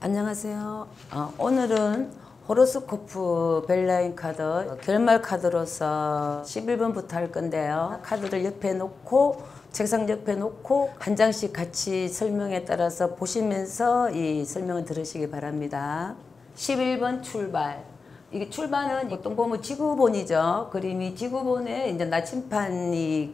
안녕하세요. 어, 오늘은 호로스코프 벨라인 카드 결말 카드로서 11번부터 할 건데요. 카드를 옆에 놓고 책상 옆에 놓고 한 장씩 같이 설명에 따라서 보시면서 이 설명을 들으시기 바랍니다. 11번 출발. 이게 출발은 보통 보면 지구본이죠. 그림이 지구본에 이제 나침판이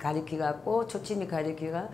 가리키갖고 초침이 가리키가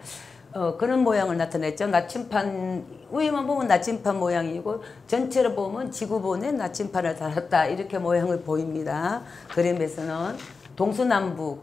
어, 그런 모양을 나타냈죠. 나침판 위에만 보면 나침판 모양이고 전체로 보면 지구본에 나침판을 달았다 이렇게 모양을 보입니다. 그림에서는 동서남북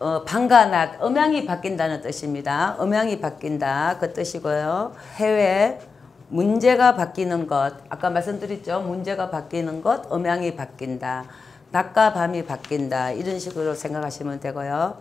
어, 방과 낮 음양이 바뀐다는 뜻입니다. 음양이 바뀐다 그 뜻이고요. 해외 문제가 바뀌는 것 아까 말씀드렸죠. 문제가 바뀌는 것 음양이 바뀐다. 낮과 밤이 바뀐다 이런 식으로 생각하시면 되고요.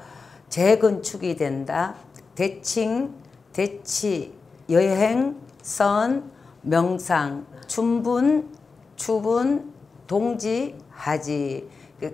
재건축이 된다. 대칭, 대치, 여행, 선, 명상, 춘분, 추분, 동지, 하지.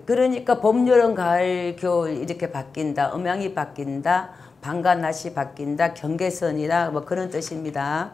그러니까 봄, 여름, 가을, 겨울 이렇게 바뀐다. 음양이 바뀐다. 방과 낮이 바뀐다. 경계선이라 뭐 그런 뜻입니다.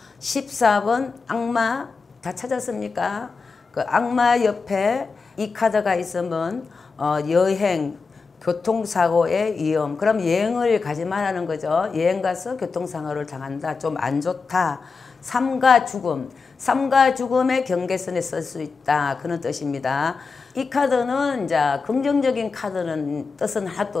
14번 악마 다 찾았습니까? 그 악마 옆에 이 카드가 있으면 어, 여행, 교통사고의 위험. 그럼 여행을 가지 말라는 거죠. 여행 가서 교통사고를 당한다. 좀 안 좋다. 삶과 죽음. 삶과 죽음의 경계선에 설수 있다. 그런 뜻입니다. 이 카드는 이제 긍정적인 카드는 뜻은 하나도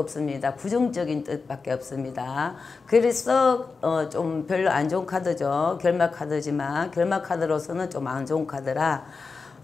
없습니다. 부정적인 뜻밖에 없습니다. 그래서 어, 좀 별로 안 좋은 카드죠. 결말 카드지만 결말 카드로서는 좀 안 좋은 카드라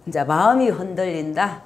이제 마음이 흔들린다.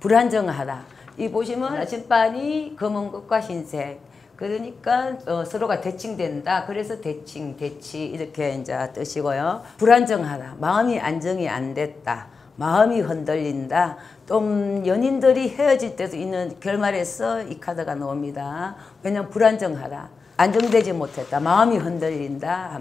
불안정하다. 이 보시면 나침반이 검은 것과 흰색. 그러니까 어, 서로가 대칭된다. 그래서 대칭, 대치 이렇게 이제 뜻이고요. 불안정하다. 마음이 안정이 안 됐다. 마음이 흔들린다. 좀 연인들이 헤어질 때도 있는 결말에서 이 카드가 나옵니다. 왜냐면 불안정하다. 안정되지 못했다. 마음이 흔들린다.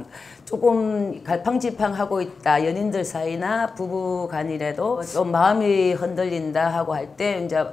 조금 갈팡질팡하고 있다. 연인들 사이나 부부 간이라도 좀 마음이 흔들린다 하고 할 때 이제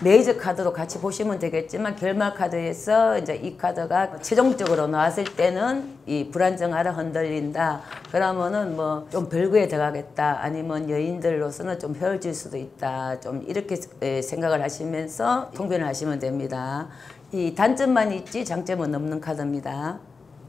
메이저 카드로 같이 보시면 되겠지만 결말 카드에서 이제 이 카드가 최종적으로 나왔을 때는 이 불안정하다 흔들린다. 그러면은 뭐 좀 별거에 들어가겠다. 아니면 여인들로서는 좀 헤어질 수도 있다. 좀 이렇게 생각을 하시면서 통변을 하시면 됩니다. 이 단점만 있지 장점은 없는 카드입니다.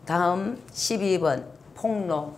다음 12번 폭로.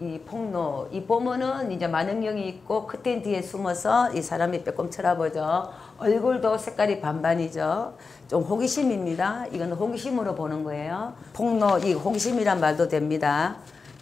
이 폭로. 이 보면은 이제 만능경이 있고 커튼 뒤에 숨어서 이 사람이 빼꼼 쳐다보죠. 얼굴도 색깔이 반반이죠. 좀 호기심입니다. 이건 호기심으로 보는 거예요. 폭로, 이 호기심이란 말도 됩니다.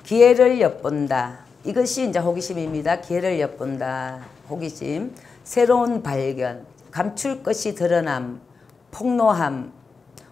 기회를 엿본다. 이것이 이제 호기심입니다. 기회를 엿본다. 호기심. 새로운 발견. 감출 것이 드러남. 폭로함,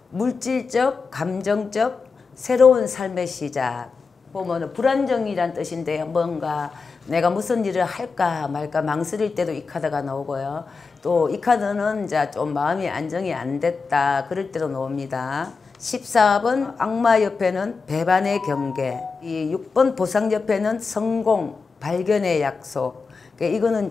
물질적, 감정적 새로운 삶의 시작. 보면 불안정이란 뜻인데요. 뭔가 내가 무슨 일을 할까 말까 망설일 때도 이 카드가 나오고요. 또 이 카드는 이제 좀 마음이 안정이 안 됐다. 그럴 때도 나옵니다. 14번 악마 옆에는 배반의 경계. 이 6번 보상 옆에는 성공, 발견의 약속. 그러니까 이거는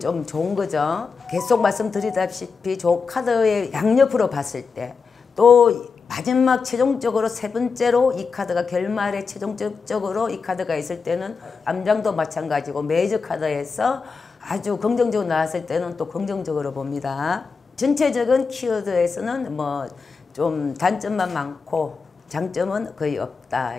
좀 좋은 거죠. 계속 말씀드리다시피 조 카드의 양옆으로 봤을 때 또 마지막 최종적으로 세 번째로 이 카드가 결말에 최종적으로 이 카드가 있을 때는 암장도 마찬가지고 메이저 카드에서 아주 긍정적으로 나왔을 때는 또 긍정적으로 봅니다. 전체적인 키워드에서는 뭐 좀 단점만 많고 장점은 거의 없다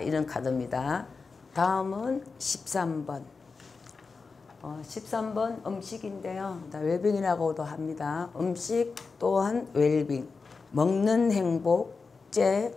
이런 카드입니다. 다음은 13번. 어, 13번 음식인데요. 웰빙이라고도 합니다. 음식 또한 웰빙. 먹는 행복, 제,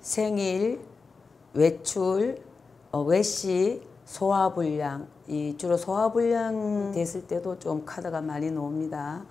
생일, 외출, 어, 외식, 소화불량. 이 주로 소화불량 됐을 때도 좀 카드가 많이 나옵니다.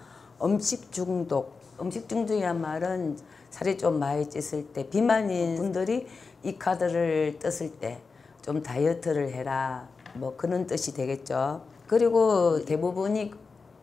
음식 중독. 음식 중독이란 말은 살이 좀 많이 쪘을 때 비만인 분들이 이 카드를 떴을 때 좀 다이어트를 해라. 뭐 그런 뜻이 되겠죠. 그리고 대부분이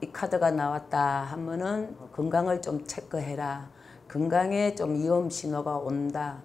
이 카드가 나왔다 하면은 건강을 좀 체크해라. 건강에 좀 위험 신호가 온다.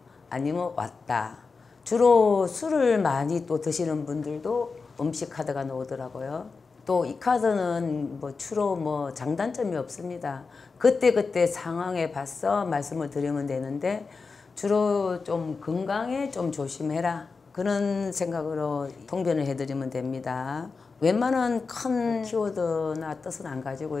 아니면 왔다. 주로 술을 많이 또 드시는 분들도 음식 카드가 나오더라고요. 또 이 카드는 뭐 주로 뭐 장단점이 없습니다. 그때그때 상황에 봐서 말씀을 드리면 되는데 주로 좀 건강에 좀 조심해라. 그런 생각으로 통변을 해드리면 됩니다. 웬만한 큰 키워드나 뜻은 안 가지고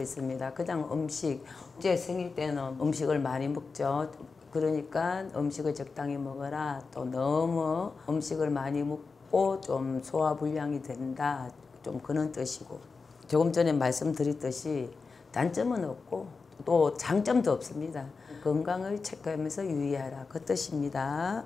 있습니다. 그냥 음식. 제 생일 때는 음식을 많이 먹죠. 그러니까 음식을 적당히 먹어라. 또 너무 음식을 많이 먹고 좀 소화불량이 된다. 좀 그런 뜻이고. 조금 전에 말씀드렸듯이 단점은 없고 또 장점도 없습니다. 건강을 체크하면서 유의하라. 그 뜻입니다.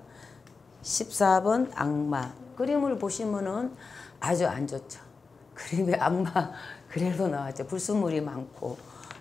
14번 악마. 그림을 보시면은 아주 안 좋죠. 그림에 악마 그래도 나왔죠. 불순물이 많고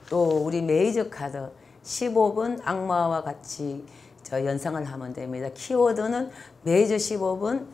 또 우리 메이저 카드 15번 악마와 같이 저 연상을 하면 됩니다. 키워드는 메이저 15번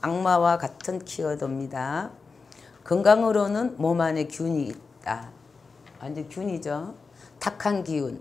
악마와 같은 키워드입니다. 건강으로는 몸 안에 균이 있다. 완전 균이죠. 탁한 기운.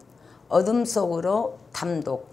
어둠 속으로 탐독.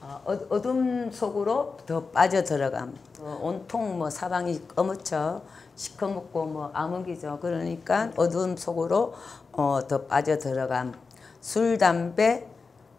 어, 어- 어둠 속으로 더 빠져 들어감. 어, 온통 뭐 사방이 검었죠. 시커멓고 뭐 암흑이죠. 그러니까 어둠 속으로 어, 더 빠져 들어감. 술, 담배,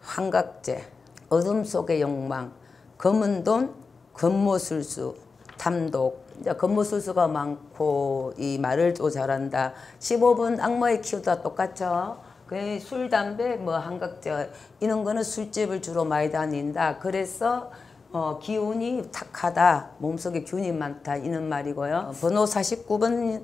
환각제, 어둠 속의 욕망, 검은 돈, 건모술수, 탐독. 이제 건모술수가 많고 이 말을 또 잘한다. 15분 악마의 키우다 똑같죠. 그 술, 담배, 뭐 한각제 이런 거는 술집을 주로 많이 다닌다. 그래서 어, 기운이 탁하다. 몸속에 균이 많다. 이런 말이고요. 번호 49번이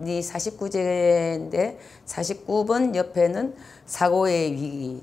49제인데 49번 옆에는 사고의 위기,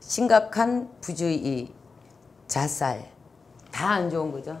심각한 부주의, 자살 다 안 좋은 거죠.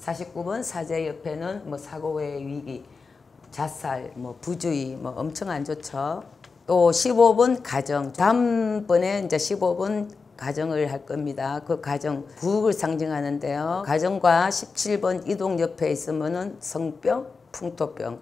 49번 사제 옆에는 뭐 사고의 위기, 자살, 뭐 부주의 뭐 엄청 안 좋죠. 또 15번 가정. 다음번에 이제 15번 가정을 할 겁니다. 그 가정 부엌을 상징하는데요. 가정과 17번 이동 옆에 있으면은 성병, 풍토병.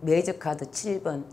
메이저 카드 7번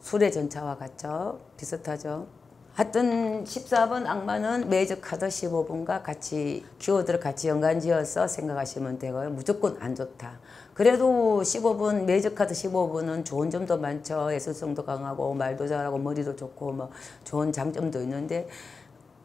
술의 전차와 같죠. 비슷하죠. 하여튼 14번 악마는 메이저 카드 15번과 같이 키워드를 같이 연관지어서 생각하시면 되고요. 무조건 안 좋다. 그래도 15번 메이저 카드 15번은 좋은 점도 많죠. 예술성도 강하고 말도 잘하고 머리도 좋고 뭐 좋은 장점도 있는데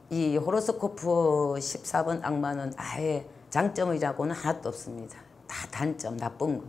이 호로스코프 14번 악마는 아예 장점이라고는 하나도 없습니다. 다 단점, 나쁜 거.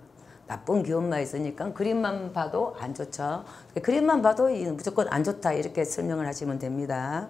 나쁜 기운만 있으니까 그림만 봐도 안 좋죠. 그림만 봐도 이 무조건 안 좋다 이렇게 설명을 하시면 됩니다.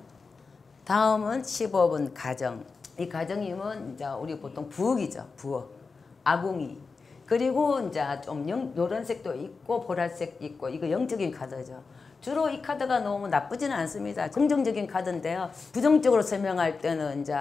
다음은 15번 가정. 이 가정이면 이제 우리 보통 부엌이죠. 부엌. 아궁이. 그리고 이제 좀 영, 노란색도 있고 보라색 있고 이거 영적인 카드죠. 주로 이 카드가 너무 나쁘지는 않습니다. 긍정적인 카드인데요. 부정적으로 설명할 때는 이제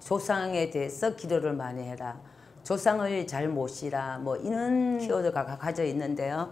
조상에 대해서 기도를 많이 해라. 조상을 잘 모시라 뭐 이런 키워드가 가- 가져 있는데요.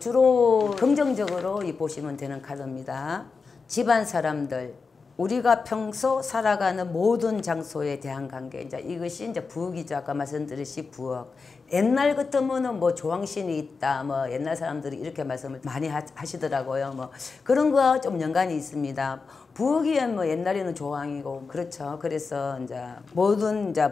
주로 긍정적으로 이 보시면 되는 카드입니다. 집안 사람들 우리가 평소 살아가는 모든 장소에 대한 관계 이제 이것이 이제 부엌이죠. 아까 말씀드렸듯이 부엌. 옛날 같으면은 뭐 조왕신이 있다. 뭐 옛날 사람들이 이렇게 말씀을 많이 하, 하시더라고요. 뭐 그런 거좀 연관이 있습니다. 부엌이면 뭐 옛날에는 조왕이고 그렇죠. 그래서 이제 모든 이제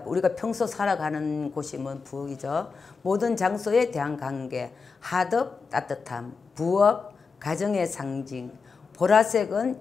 우리가 평소 살아가는 곳이면 부엌이죠. 모든 장소에 대한 관계, 하덕 따뜻함, 부엌 가정의 상징, 보라색은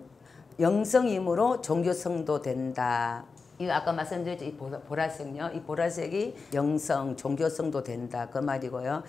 영성이므로 종교성도 된다. 이 아까 말씀드렸죠 이 보라- 보라색요. 이 보라색이 영성, 종교성도 된다 그 말이고요.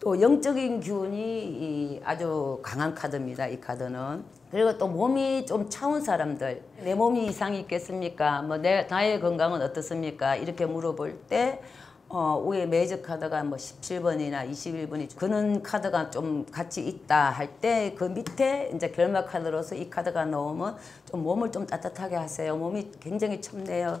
또 영적인 기운이 이 아주 강한 카드입니다. 이 카드는. 그리고 또 몸이 좀 차운 사람들 내 몸이 이상이 있겠습니까? 뭐 내 나의 건강은 어떻습니까? 이렇게 물어볼 때 어, 위에 메이저 카드가 뭐 17번이나 21번이 그런 카드가 좀 같이 있다 할 때 그 밑에 이제 결말 카드로서 이 카드가 나오면 좀 몸을 좀 따뜻하게 하세요. 몸이 굉장히 춥네요.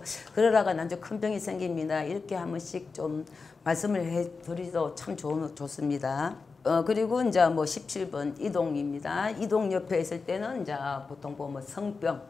그러다가 나중 큰 병이 생깁니다. 이렇게 한 번씩 좀 말씀을 해 드리도 참 좋, 좋습니다. 어, 그리고 이제 뭐 17번 이동입니다. 이동 옆에 있을 때는 이제 보통 보면 성병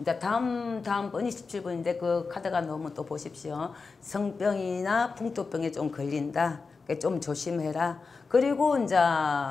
이제 다음 다음 번이 17번인데 그 카드가 나오면 또 보십시오. 성병이나 풍토병에 좀 걸린다. 그러니까 좀 조심해라. 그리고 이제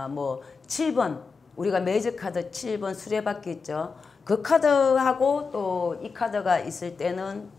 뭐 7번 우리가 메이저 카드 7번 수레바퀴 있죠. 그 카드하고 또 이 카드가 있을 때는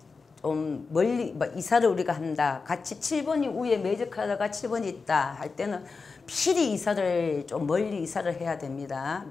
좀 멀리 뭐 이사를 우리가 한다. 같이 7번이 위에 메이저 카드가 7번이 있다 할 때는 필히 이사를 좀 멀리 이사를 해야 됩니다.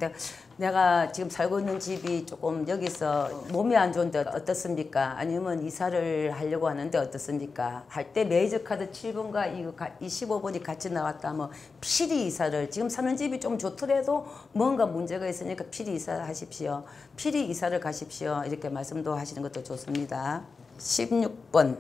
내가, 지금 살고 있는 집이 조금 여기서 몸이 안 좋은데 어떻습니까? 아니면 이사를 하려고 하는데 어떻습니까? 할 때 메이저 카드 7번과 이거 가- 이 15번이 같이 나왔다 하면 필히 이사를 지금 사는 집이 좀 좋더라도 뭔가 문제가 있으니까 필히 이사하십시오. 필히 이사를 가십시오. 이렇게 말씀도 하시는 것도 좋습니다. 16번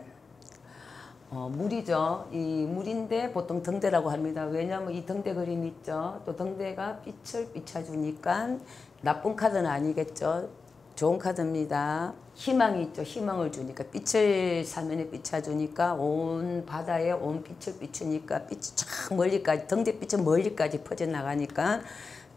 어, 물이죠. 이 물인데 보통 등대라고 합니다. 왜냐하면 이 등대 그림 있죠. 또 등대가 빛을 비춰주니까 나쁜 카드는 아니겠죠. 좋은 카드입니다. 희망이 있죠. 희망을 주니까 빛을 사면에 비춰주니까 온 바다에 온 빛을 비추니까 빛이 쫙 멀리까지 등대 빛은 멀리까지 퍼져 나가니까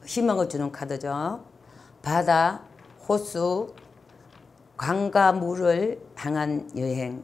희망을 주는 카드죠. 바다, 호수, 강과 물을 향한 여행.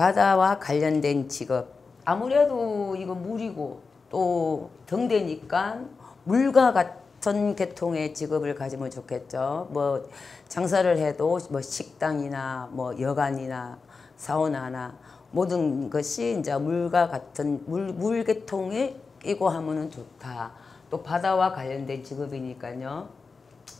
바다와 관련된 직업. 아무래도 이거 물이고 또 등대니까 물과 같은 계통의 직업을 가지면 좋겠죠. 뭐 장사를 해도 뭐 식당이나 뭐 여관이나 사우나나 모든 것이 이제 물과 같은 물, 물 계통에 끼고 하면은 좋다. 또 바다와 관련된 직업이니까요.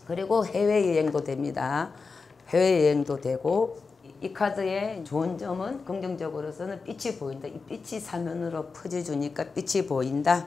그리고 해외여행도 됩니다. 해외여행도 되고 이 카드의 좋은 점은 긍정적으로서는 빛이 보인다. 이 빛이 사면으로 퍼져주니까 빛이 보인다.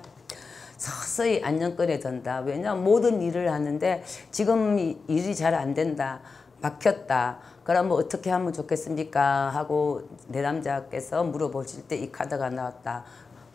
서서히 안정권에 든다. 왜냐 모든 일을 하는데 지금 이 일이 잘 안 된다. 막혔다. 그러면 어떻게 하면 좋겠습니까? 하고 내 남자께서 물어보실 때 이 카드가 나왔다.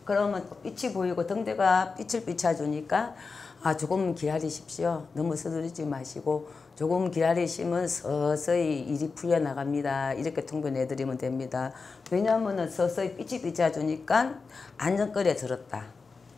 그러면 빛이 보이고 등대가 빛을 비춰주니까 아 조금 기다리십시오. 너무 서두르지 마시고 조금 기다리시면 서서히 일이 풀려 나갑니다. 이렇게 통보해드리면 됩니다. 왜냐하면 서서히 빛이 비춰주니까 안정거리에 들었다.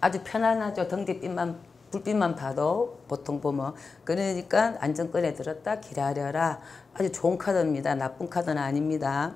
아주 편안하죠. 등대빛만 불빛만 봐도 보통 보면 그러니까 안정권에 들었다 기다려라 아주 좋은 카드입니다. 나쁜 카드는 아닙니다.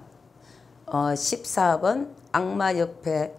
어, 14번 악마 옆에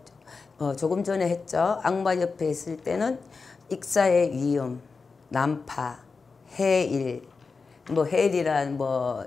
어, 조금 전에 했죠. 악마 옆에 있을 때는 익사의 위험, 난파, 해일, 뭐 해일이란 뭐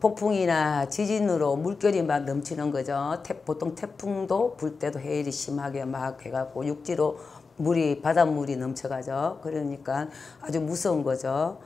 폭풍이나 지진으로 물결이 막 넘치는 거죠. 태, 보통 태풍도 불 때도 해일이 심하게 막 해갖고 육지로 물이 바닷물이 넘쳐가죠. 그러니까 아주 무서운 거죠.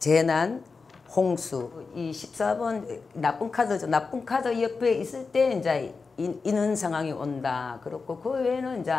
재난, 홍수. 이 14번 나쁜 카드죠. 나쁜 카드 옆에 있을 때 이제 이- 이는 상황이 온다. 그렇고 그 외에는 이제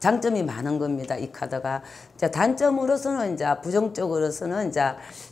장점이 많은 겁니다. 이 카드가. 자, 단점으로서는 이제 부정적으로서는 이제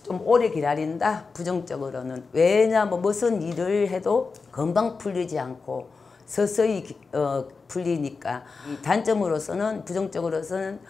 좀 오래 기다린다. 부정적으로는. 왜냐 뭐 무슨 일을 해도 금방 풀리지 않고 서서히 기- 어, 풀리니까 이 단점으로서는 부정적으로서는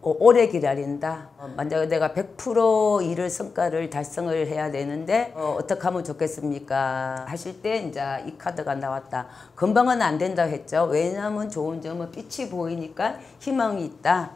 오- 오래 기다린다. 어, 만약 내가 100% 일을 성과를 달성을 해야 되는데 어, 떻게 하면 좋겠습니까? 하실 때 이제 이 카드가 나왔다. 금방은 안 된다 했죠. 왜냐하면 좋은 점은 빛이 보이니까 희망이 있다.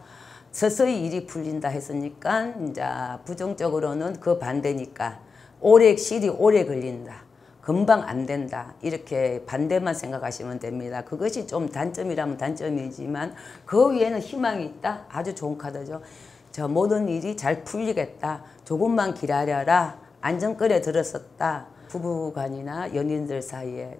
서서히 일이 풀린다 했으니까 이제 부정적으로는 그 반대니까 오래 실이 오래 걸린다. 금방 안 된다. 이렇게 반대만 생각하시면 됩니다. 그것이 좀 단점이라면 단점이지만 그 위에는 희망이 있다. 아주 좋은 카드죠. 저 모든 일이 잘 풀리겠다. 조금만 기다려라. 안정권에 들었었다. 부부간이나 연인들 사이에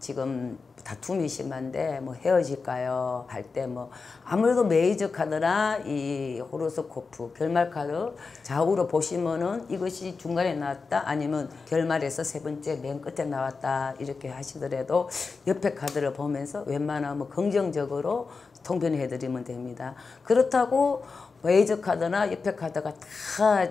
지금 다툼이 심한데 뭐 헤어질까요? 할 때 뭐 아무래도 메이저 카드나 이 호로스코프 결말 카드 좌우로 보시면은 이것이 중간에 나왔다 아니면 결말에서 세 번째 맨 끝에 나왔다 이렇게 하시더라도 옆에 카드를 보면서 웬만하면 긍정적으로 통변해 드리면 됩니다. 그렇다고 메이저 카드나 옆에 카드가 다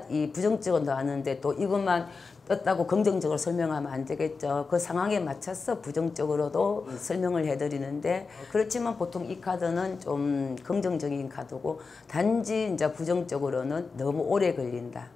이 부정적으로 나왔는데 또 이것만 떴다고 긍정적으로 설명하면 안 되겠죠. 그 상황에 맞춰서 부정적으로도 설명을 해드리는데 그렇지만 보통 이 카드는 좀 긍정적인 카드고 단지 이제 부정적으로는 너무 오래 걸린다.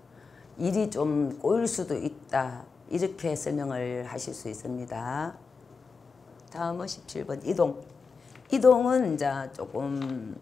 일이 좀 꼬일 수도 있다. 이렇게 설명을 하실 수 있습니다. 다음은 17번 이동. 이동은 이제 조금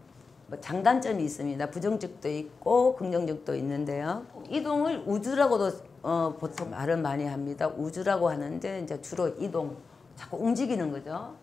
뭐 장단점이 있습니다. 부정적도 있고 긍정적도 있는데요. 이동을 우주라고도 어, 보통 말을 많이 합니다. 우주라고 하는데 이제 주로 이동, 자꾸 움직이는 거죠.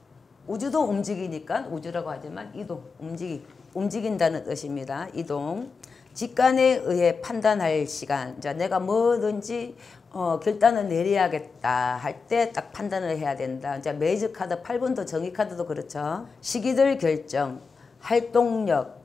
우주도 움직이니까 우주라고 하지만 이동, 움직이, 움직인다는 뜻입니다. 이동. 직관에 의해 판단할 시간. 자, 내가 뭐든지 어, 결단을 내려야겠다 할 때 딱 판단을 해야 된다. 이제 메이저 카드 8번도 정의 카드도 그렇죠. 시기들 결정, 활동력,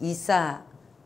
이사,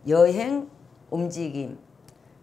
여행, 움직임.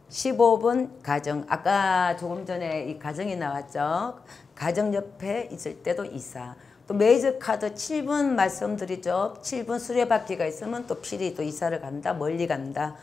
15번 가정. 아까 조금 전에 이 가정이 나왔죠. 가정 옆에 있을 때도 이사. 또 메이저 카드 7번 말씀드리죠. 7번 수레바퀴가 있으면 또 필히 또 이사를 간다. 멀리 간다.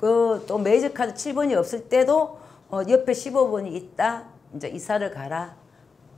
그 또 메이저 카드 7번이 없을 때도 어, 옆에 15번이 있다. 이제 이사를 가라.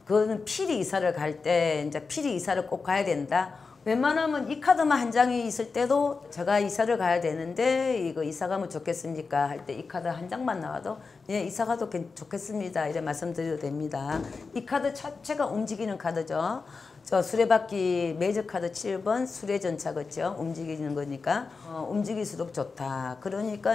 그거는 필히 이사를 갈 때 이제 필히 이사를 꼭 가야 된다. 웬만하면 이 카드만 한 장이 있을 때도 제가 이사를 가야 되는데 이거 이사 가면 좋겠습니까 할 때 이 카드 한 장만 나와도 예 이사 가도 괜- 좋겠습니다 이래 말씀드려도 됩니다. 이 카드 자체가 움직이는 카드죠. 저 수레바퀴 메이저 카드 7번 수레전차 그죠 움직이는 거니까 어, 움직일수록 좋다. 그러니까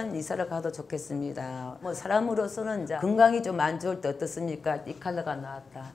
이사를 가도 좋겠습니다. 뭐 사람으로서는 이제 건강이 좀 안 좋을 때 어떻습니까? 이 카드가 나왔다.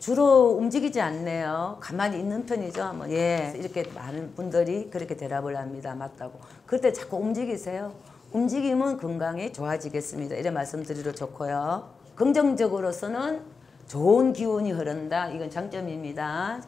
주로 움직이지 않네요. 가만히 있는 편이죠. 뭐, 예. 이렇게 많은 분들이 그렇게 대답을 합니다. 맞다고. 그럴 때 자꾸 움직이세요. 움직이면 건강이 좋아지겠습니다. 이래 말씀드리러 좋고요. 긍정적으로서는 좋은 기운이 흐른다. 이건 장점입니다.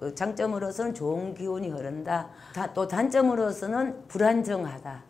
어, 장점으로서는 좋은 기운이 흐른다. 다- 또 단점으로서는 불안정하다.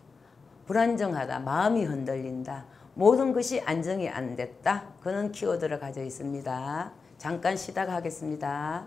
불안정하다. 마음이 흔들린다. 모든 것이 안정이 안 됐다. 그런 키워드를 가져 있습니다. 잠깐 쉬다가 하겠습니다.